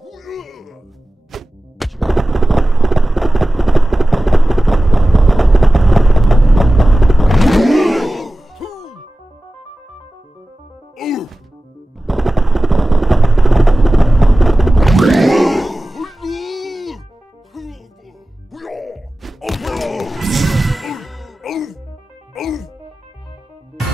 Hurrah!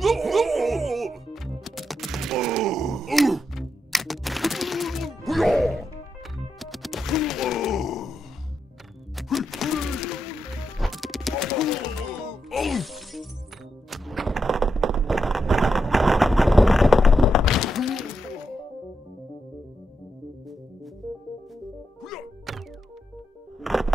Oh!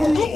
Oh!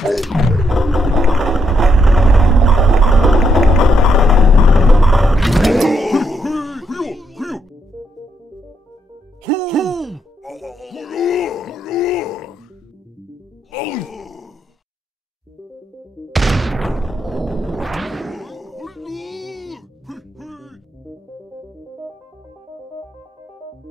Oh!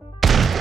you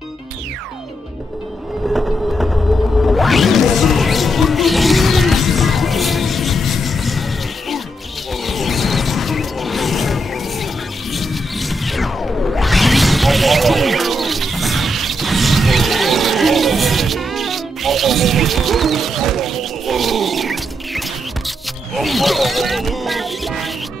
Falou!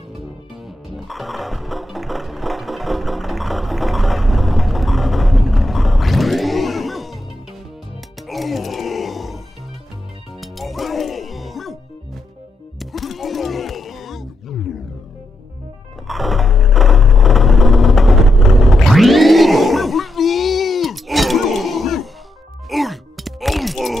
Whoa.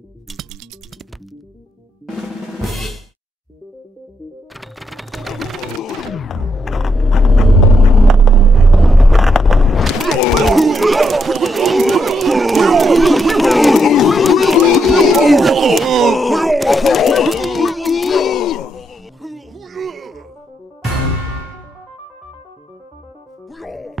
We are.